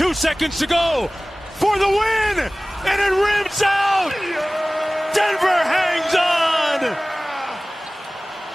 Two seconds to go for the win, and it rims out. Denver hangs on.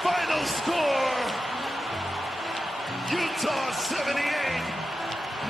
Final score Utah 78,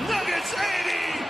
Nuggets 80.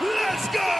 Let's go!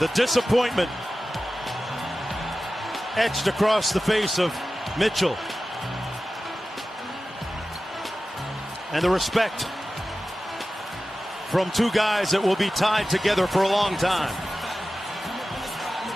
The disappointment etched across the face of Mitchell. And the respect from two guys that will be tied together for a long time.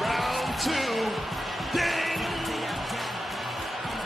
Round two. Ding!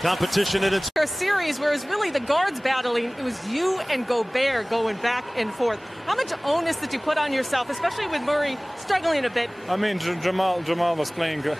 Competition in its A series where it was really the guards battling. It was you and Gobert going back and forth. How much onus did you put on yourself, especially with Murray struggling a bit? I mean, J- Jamal Jamal was playing. Uh,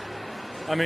I mean.